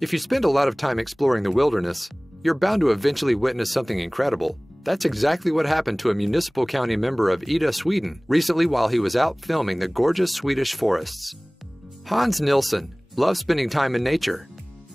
If you spend a lot of time exploring the wilderness, you're bound to eventually witness something incredible. That's exactly what happened to a municipal county member of Eda, Sweden, recently while he was out filming the gorgeous Swedish forests. Hans Nilsson loved spending time in nature.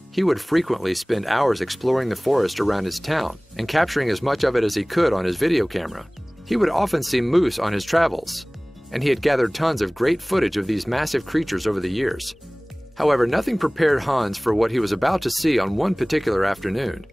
He would frequently spend hours exploring the forest around his town and capturing as much of it as he could on his video camera. He would often see moose on his travels, and he had gathered tons of great footage of these massive creatures over the years. However, nothing prepared Hans for what he was about to see on one particular afternoon.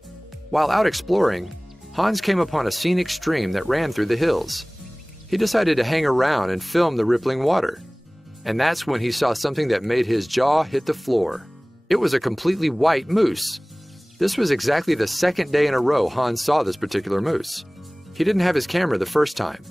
While out exploring, Hans came upon a scenic stream that ran through the hills. He decided to hang around and film the rippling water. And that's when he saw something that made his jaw hit the floor. It was a completely white moose. This was exactly the second day in a row Hans saw this particular moose. He didn't have his camera the first time,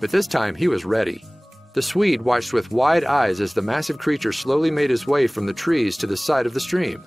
but this time he was ready. The Swede watched with wide eyes as the massive creature slowly made his way from the trees to the side of the stream.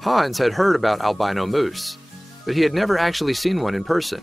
Hans had heard about albino moose, but he had never actually seen one in person.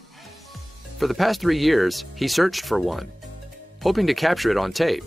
For the past three years, he searched for one, hoping to capture it on tape,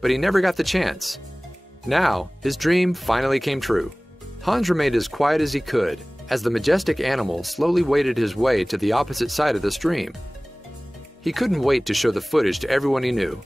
but he never got the chance. Now, his dream finally came true. Hans remained as quiet as he could as the majestic animal slowly waded his way to the opposite side of the stream. He couldn't wait to show the footage to everyone he knew.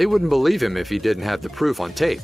They wouldn't believe him if he didn't have the proof on tape.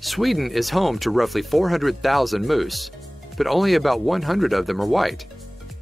Sweden is home to roughly 400,000 moose, but only about 100 of them are white.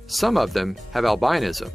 Some of them have albinism,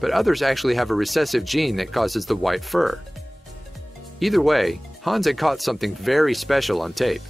but others actually have a recessive gene that causes the white fur. Either way, Hans had caught something very special on tape.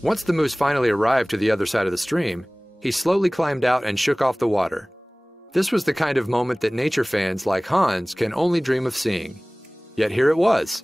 Once the moose finally arrived to the other side of the stream, he slowly climbed out and shook off the water. This was the kind of moment that nature fans like Hans can only dream of seeing. Yet here it was.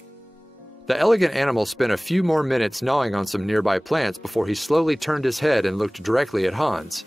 The elegant animal spent a few more minutes gnawing on some nearby plants before he slowly turned his head and looked directly at Hans.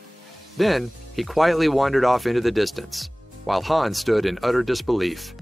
Then, he quietly wandered off into the distance, while Hans stood in utter disbelief.